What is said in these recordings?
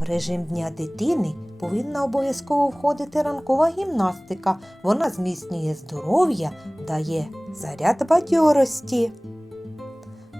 В режим дня дитини повинна обов'язково входити ранкова гімнастика. Вона зміцнює здоров'я, дає заряд бадьорості.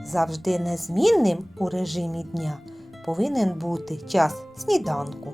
Завжди незмінним у режимі дня повинен бути час сніданку,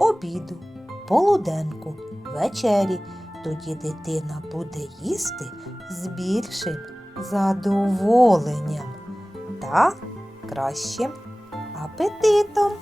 обіду, полуденку, вечері. Тоді дитина буде їсти з більшим задоволенням та кращим апетитом.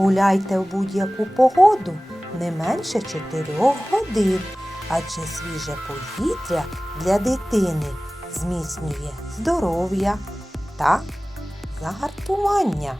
Гуляйте в будь-яку погоду не менше 4 годин, адже свіже повітря для дитини зміцнює здоров'я та загартування.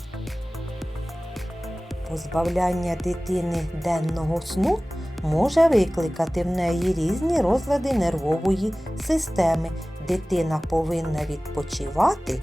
Позбавляння дитини денного сну може викликати в неї різні розлади нервової системи. Дитина повинна відпочивати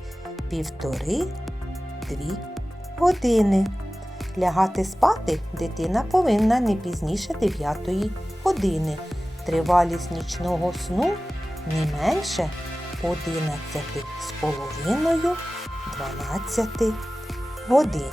півтори-дві години. Лягати спати дитина повинна не пізніше 9 години. Тривалість нічного сну не менше 11 з половиною 12 годин.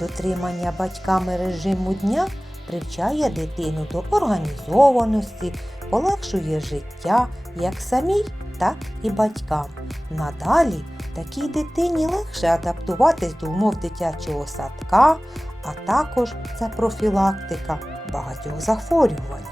Дотримання батьками режиму дня привчає дитину до організованості, полегшує життя як самій, так і батькам. Надалі такій дитині легше адаптуватись до умов дитячого садка, а також це профілактика багатьох захворювань.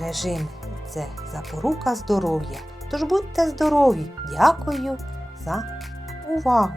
Режим це запорука здоров'я. Тож будьте здорові! Дякую за увагу!